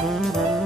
Mm-hmm.